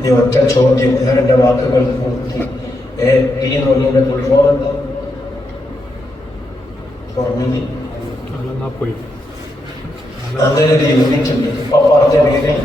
ഇനി ഒറ്റ ചോദ്യം ഞാൻ എന്റെ വാക്കുകൾ പൂർത്തി. ഏ പി എന്ന് പറഞ്ഞതിന്റെ ഫുൾ ഫോം എന്താ ഓർമ്മയില്ലേ എന്നാ പോയി. അങ്ങനെ ഒരു യൂണിറ്റ് ഉണ്ട്. ഇപ്പൊ പറഞ്ഞ പേരിൽ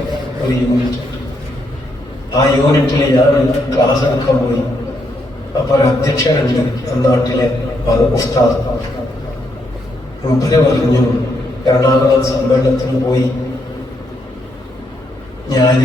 ഒരു യൂണിറ്റ് ഉണ്ട്. ആ യൂണിറ്റിൽ ഞാൻ ക്ലാസ് എടുക്കാൻ പോയി. അപ്പൊ ഒരു അധ്യക്ഷനുണ്ട് നാട്ടിലെ അത് ഉസ്താദ്. മുമ്പിൽ പറഞ്ഞു എറണാകുളം സമ്മേളനത്തിന് പോയി. ഞാൻ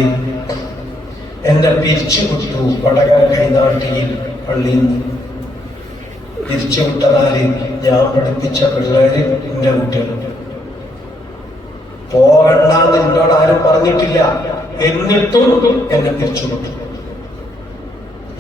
എന്നെ പിരിച്ചു വിട്ടു വടകര കൈനാട്ടിയിൽ പള്ളിയിൽ നിന്ന്. പിരിച്ചു വിട്ടതാൽ ഞാൻ പഠിപ്പിച്ച പിള്ളേര് എന്റെ കുട്ടികളുണ്ട് പോകണ്ട നിന്നോട് ആരും പറഞ്ഞിട്ടില്ല. എന്നിട്ടും എന്നെ പിരിച്ചുവിട്ടു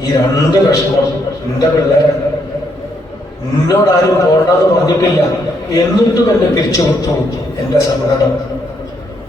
ഈ രണ്ട് വിഷമം എന്റെ പിള്ളേരെ എന്നോട് ആരും പോകണ്ടെന്ന് പറഞ്ഞിട്ടില്ല. എന്നിട്ടും എന്നെ പിരിച്ചുവിട്ടു എന്റെ സങ്കടം.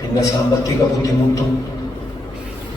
പിന്നെ സാമ്പത്തിക ബുദ്ധിമുട്ടും.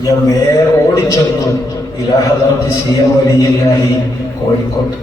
ഞാൻ വേറെ ഓടിച്ചെന്നു ഇലാഹദാർത്ഥി സി എം വലിയില്ലായി കോഴിക്കോട്ട്.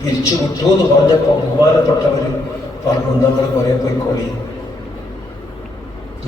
തിരിച്ചു വിട്ടു എന്ന് പറഞ്ഞപ്പോ ബഹുമാനപ്പെട്ടവര് പറഞ്ഞു നമ്മൾ കുറെ പോയിക്കോളി.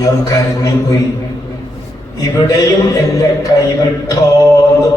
ഞാൻ കരഞ്ഞുപോയി ഇവിടെയും എന്നെ കൈവിട്ടോന്ന്.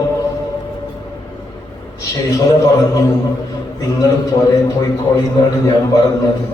ശൈഹന പറഞ്ഞു നിങ്ങൾ പോലെ പോയിക്കോളി എന്നാണ് ഞാൻ പറഞ്ഞത്.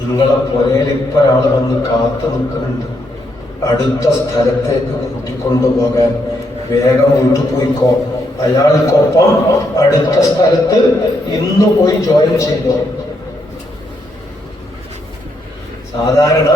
നിങ്ങളെ പോലെ ഇപ്പൊ ഒരാൾ വന്ന് കാത്തു നിൽക്കുന്നുണ്ട് അടുത്ത സ്ഥലത്തേക്ക് കൂട്ടിക്കൊണ്ടുപോകാൻ വേഗം വീട്ടുപോയിക്കോ അയാൾക്കൊപ്പം അടുത്ത സ്ഥലത്ത് ഇന്ന് പോയി ജോയിൻ ചെയ്തോ. സാധാരണ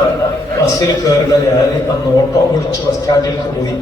ബസ്സിൽ കയറുന്ന ഞാൻ അന്ന് ഓട്ടോ വിളിച്ച് ബസ് സ്റ്റാൻഡിലേക്ക് പോയി.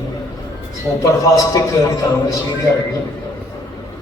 സൂപ്പർ ഫാസ്റ്റ് കയറി താമരശ്ശേരി ഇറങ്ങി.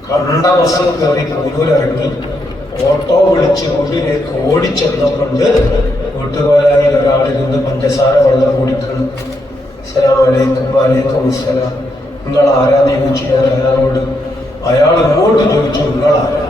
കണ്ട ബസ്സിൽ കയറി ഇറങ്ങി ഓട്ടോ വിളിച്ച് ഉള്ളിലേക്ക് ഓടിച്ചെന്നപ്പോണ്ട് വീട്ടുകാരായി ഒരാളിൽ നിന്ന് പഞ്ചസാര വെള്ളം കുടിക്കണം. സലാം അലൈക്കും വലൈക്കും സലാം നിങ്ങൾ ആരാന്ന് ചോദിച്ചു ഞാൻ അയാളോട് അയാൾ ഇങ്ങോട്ട് ചോദിച്ചു നിങ്ങൾ ആരാ?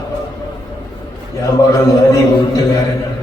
ഞാൻ പറഞ്ഞു ഞാൻ ഈ വീട്ടുകാരനാണ്.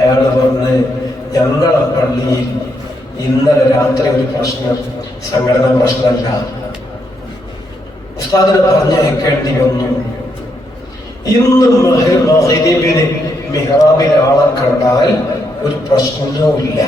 അയാൾ പറഞ്ഞ് ഞങ്ങളെ പള്ളിയിൽ ഇന്നലെ രാത്രി ഒരു പ്രശ്നം സംഘടനാ പ്രശ്നമല്ല. ഉസ്താദിനെ പറഞ്ഞയക്കേണ്ടി വന്നു. ഇന്ന് മഹരീബിന് മിഹ്റാബിൽ ആളെ കണ്ടാൽ ഒരു പ്രശ്നവുമില്ല.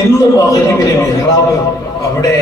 ഇന്ന് മഹരീബിന് മെഹ്റാബ് അവിടെ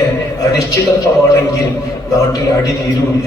അനിശ്ചിതത്വമാണെങ്കിൽ നാട്ടിൽ അടി തീരുമില്ല.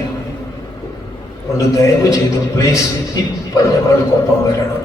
അതുകൊണ്ട് ദയവ് ചെയ്ത് പ്ലീസ് ഇപ്പൊ ഞങ്ങൾക്കൊപ്പം വരണം.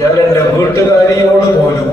ഞാൻ എന്റെ വീട്ടുകാരിയോട് പോലും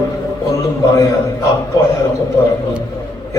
ഒന്നും പറയാതെ അപ്പൊ അയാൾക്കൊപ്പം ഇറങ്ങി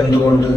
എന്തുകൊണ്ട്?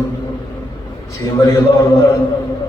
സീമരിയുള്ള വന്നതാണ്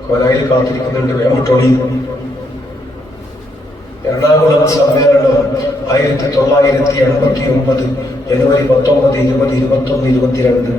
കൊലായിൽ കാത്തിരിക്കുന്നുണ്ട് വേമട്ടൊളി. എറണാകുളം സമ്മേളനം ആയിരത്തി തൊള്ളായിരത്തി എൺപത്തി ഒമ്പത് ജനുവരി പത്തൊമ്പത് ഇരുപത് ഇരുപത്തൊന്ന് ഇരുപത്തിരണ്ട്.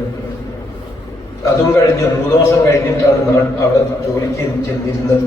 അതും കഴിഞ്ഞ് മൂന്ന് ദിവസം കഴിഞ്ഞിട്ടാണ് നാൾ അവിടെ ജോലിക്ക് ചെന്നിരുന്നത്.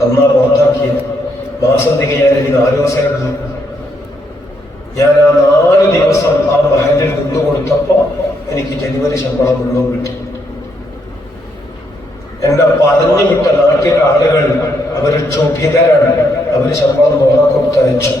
നന്നാ പുറത്താക്കിയത് മാസം തികയാൻ എനിക്ക് നാല് ദിവസമായിരുന്നു. ഞാൻ ആ നാല് ദിവസം ആ മഹലിൽ നിന്ന് കൊടുത്തപ്പോ എനിക്ക് ജനുവരി ശമ്പളം മുഴുവൻ കിട്ടി എന്നെ പറഞ്ഞു വിട്ട നാട്ടിലെ ആളുകൾ അവർ ക്ഷോഭിതരാണ്. അവർ ശമ്പളം വേറെ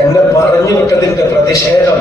എന്നെ പറഞ്ഞു വിട്ടതിന്റെ പ്രതിഷേധം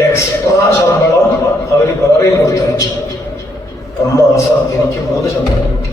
എക്സ്ട്രാ ശമ്പളം അവർ വേറെയും കൊടുത്തയച്ചു. അമ്മാസം എനിക്ക് മൂന്ന് ശമ്പളം കിട്ടി.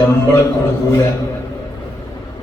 നമ്മൾ കൊടുക്കൂല.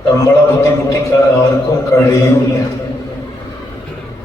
നമ്മളെ ബുദ്ധിമുട്ടിക്കാൻ ആർക്കും കഴിയൂല.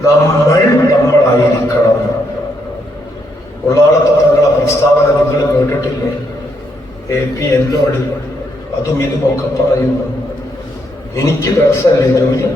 നമ്മൾ നമ്മളായിരിക്കണം. ഉള്ളാളത്തെ തങ്ങളെ പ്രസ്താവന നിങ്ങൾ കേട്ടിട്ടില്ലേ? എ പി എന്നോട് അതും ഇതുമൊക്കെ പറയുന്നു. എനിക്ക് ദിവസമല്ലേ ജോലി?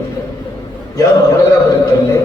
ഞാൻ മംഗലാപുരത്തല്ലേ?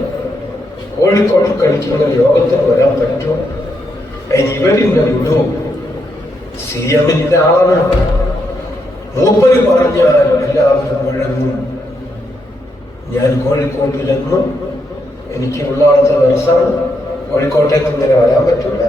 കോഴിക്കോട്ട് കഴിക്കുന്ന യോഗത്തിന് വരാൻ പറ്റുമോ? അതിന് ഇവരിന്റെ വിടൂ. സി എമ്മിന്റെ ആളാണ്. മൂപ്പര് പറഞ്ഞാൽ എല്ലാവരും മുഴങ്ങും. ഞാൻ കോഴിക്കോട്ടിലെന്നും എനിക്ക് ഉള്ളാളത്തെ ദിവസമാണ് കോഴിക്കോട്ടേക്ക് ഇങ്ങനെ വരാൻ പറ്റില്ല.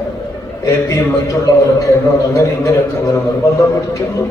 എ പിയും മറ്റുള്ളവരൊക്കെ എന്നോട് അങ്ങനെ ഇങ്ങനെയൊക്കെ അങ്ങനെ നിർബന്ധം പിടിക്കുന്നു.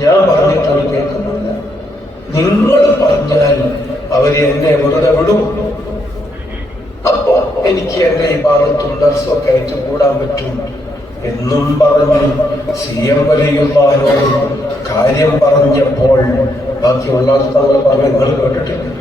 ഞാൻ പറഞ്ഞിട്ടത് കേൾക്കുന്നില്ല നിങ്ങൾ പറഞ്ഞാൽ അവർ എന്നെ വെറുതെ വിടും. അപ്പൊ എനിക്ക് എന്റെ ഈ ഭാഗത്തും ഡ്രസ്സൊക്കെ കൂടാൻ പറ്റും എന്നും പറഞ്ഞു സി എം വലിയുള്ളവരോട് കാര്യം പറഞ്ഞപ്പോൾ ബാക്കിയുള്ള ആൾക്കാർ പറഞ്ഞു നിങ്ങൾ കേട്ടിട്ടില്ല.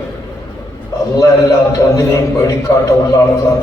അല്ലല്ലാത്ത ഒന്നിനെയും പേടിക്കാട്ട ഉള്ള ആൾക്കാർ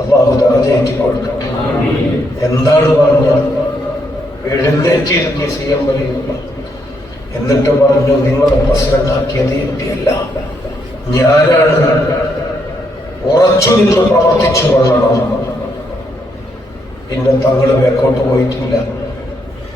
അള്ളാഹു തറചേറ്റി കൊടുക്കട്ടെ എന്താണ് പറഞ്ഞത്? എഴുന്നേറ്റിരുന്നു സി എം വലിയുള്ള എന്നിട്ട് പറഞ്ഞു നിങ്ങളെ പ്രസിഡന്റാക്കിയത് എന്റെയല്ല ഞാനാണ് ഉറച്ചു നിന്ന് പ്രവർത്തിച്ചു കൊള്ളണം. പിന്നെ തങ്ങൾ മേക്കോട്ട് പോയിട്ടില്ല.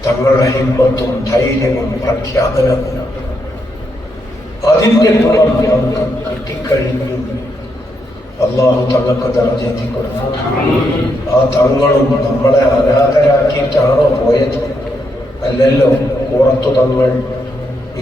തങ്ങളുടെ ഹിമ്മത്തും ധൈര്യവും പ്രഖ്യാപനവും അതിന്റെ ഗുണം ഞങ്ങൾക്ക് കിട്ടിക്കഴിഞ്ഞു. അള്ളാഹു തങ്ങൾക്ക് ദർജെത്തി കൊടുത്തു. ആ തങ്ങളും നമ്മളെ അനാഥരാക്കിയിട്ടാണോ പോയത്? അല്ലല്ലോ കൂറത്തു തങ്ങൾ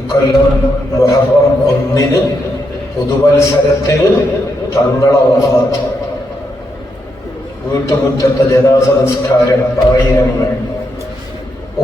ഇക്കൊല്ലം മുഹറം ഒന്നിന് പുതുവത്സരത്തിന് തങ്ങളെ വഫാത്ത് വീട്ടുമുറ്റത്തെ ജനാസ നിസ്കാരം ആയിരങ്ങൾ.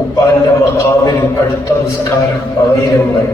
ഉപ്പാന്റെ മക്കാമിൽ അടുത്ത നിസ്കാരം ആയിരങ്ങൾ.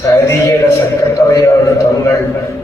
സാരിയയുടെ സെക്രട്ടറിയാണ് തങ്ങൾ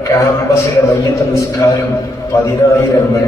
ക്യാമ്പസിലെ മയ്യത്ത് നിസ്കാരം പതിനായിരങ്ങൾ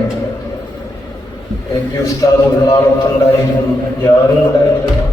എ പി ഉസ്താദ് ഉള്ളാളത്തുണ്ടായിരുന്നു ഞാനും ഉണ്ടായിരുന്നു.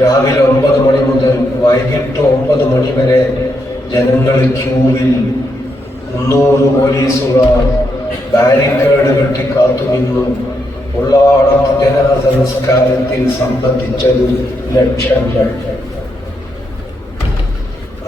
രാവിലെ ഒമ്പത് മണി മുതൽ വൈകിട്ട് ഒമ്പത് മണി വരെ ജനങ്ങൾ ക്യൂവിൽ മുന്നൂറ് പോലീസുകാർ ബാരിക്കേഡ് കെട്ടി കാത്തുനിന്നു. ഉള്ളാടത്ത് ജനാസ സംസ്കാരത്തിൽ സംബന്ധിച്ചത് ലക്ഷങ്ങൾ.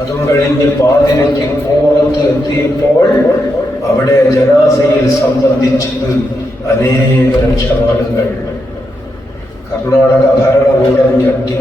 അതും കഴിഞ്ഞ് പാതിരയ്ക്ക് പുറത്ത് എത്തിയപ്പോൾ അവിടെ ജനാസയിൽ സംബന്ധിച്ചത് അനേക ലക്ഷം ആളുകൾ കർണാടക ഭരണകൂടം ഞെട്ടി.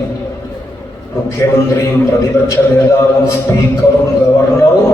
മുഖ്യമന്ത്രിയും പ്രതിപക്ഷ നേതാവും സ്പീക്കറും ഗവർണറും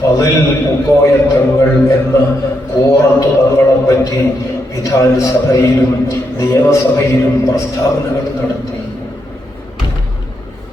ഫതിൽ മുക്കോയ തങ്ങൾ എന്ന കോറത്തു തങ്ങളെ പറ്റി വിധാനസഭയിലും നിയമസഭയിലും പ്രസ്താവനകൾ നടത്തി.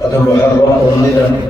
അത് മുഹറം ഒന്നിനാണ്.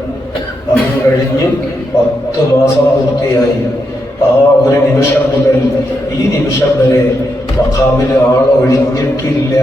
അതും കഴിഞ്ഞ് പത്ത് മാസം പൂർത്തിയായി. ആ ഒരു നിമിഷം മുതൽ ഈ നിമിഷം വരെ മഖാമിൽ ആളൊഴിഞ്ഞിട്ടില്ല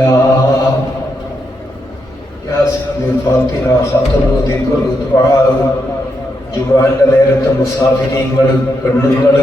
ജുമാന്റെ നേരത്തെ മുസാഫിരീങ്ങൾ പെണ്ണുങ്ങൾ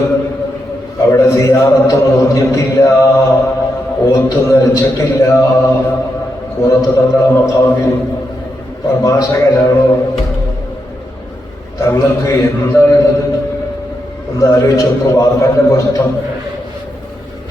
അവിടെ സിയാറത്ത് മുറിഞ്ഞിട്ടില്ല ഓത്ത് നരച്ചിട്ടില്ല കൂറത്ത് തങ്ങളെ മഖാമിൽ പ്രഭാഷകനാണോ തങ്ങൾക്ക് എന്താണുള്ളത്? ഒന്ന് ആലോചിച്ച് നോക്കൂ വാപ്പന്റെ പൊരുത്തം.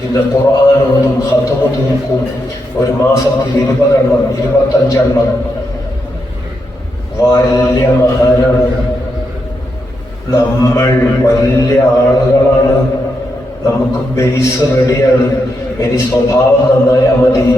പിന്നെ ഖുർആാനോടും ഹത്തമു തൂക്കും ഒരു മാസത്തിൽ ഇരുപതെണ്ണം ഇരുപത്തഞ്ചെണ്ണം. വലിയ മഹാനാണ്. നമ്മൾ വലിയ ആളുകളാണ്. നമുക്ക് ബേസ് റെഡിയാണ് ഇനി സ്വഭാവം നന്നായാൽ മതി.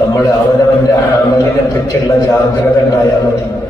നമ്മുടെ അവനവന്റെ അമലിനെ പറ്റിയുള്ള ജാഗ്രത ഉണ്ടായാൽ മതി.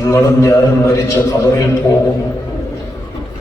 നിങ്ങളും ഞാനും മരിച്ച് കബറിൽ പോകും.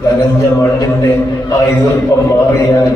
നനഞ്ഞ മണ്ണിന്റെ ആ ഈർപ്പം മാറിയാൽ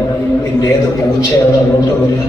പിന്നെ ഏത് പൂച്ചയാണ് അങ്ങോട്ട് വരിക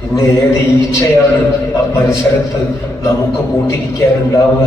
പിന്നെ ഏത് ഈച്ചയാണ് ആ പരിസരത്ത് നമുക്ക് കൂട്ടിരിക്കാനുണ്ടാവുക?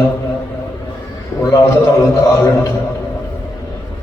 ഉള്ളാത്ത തങ്ങൾക്ക് ആളുണ്ട്.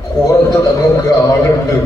കൂറത്ത് തങ്ങൾക്ക് ആളുണ്ട്.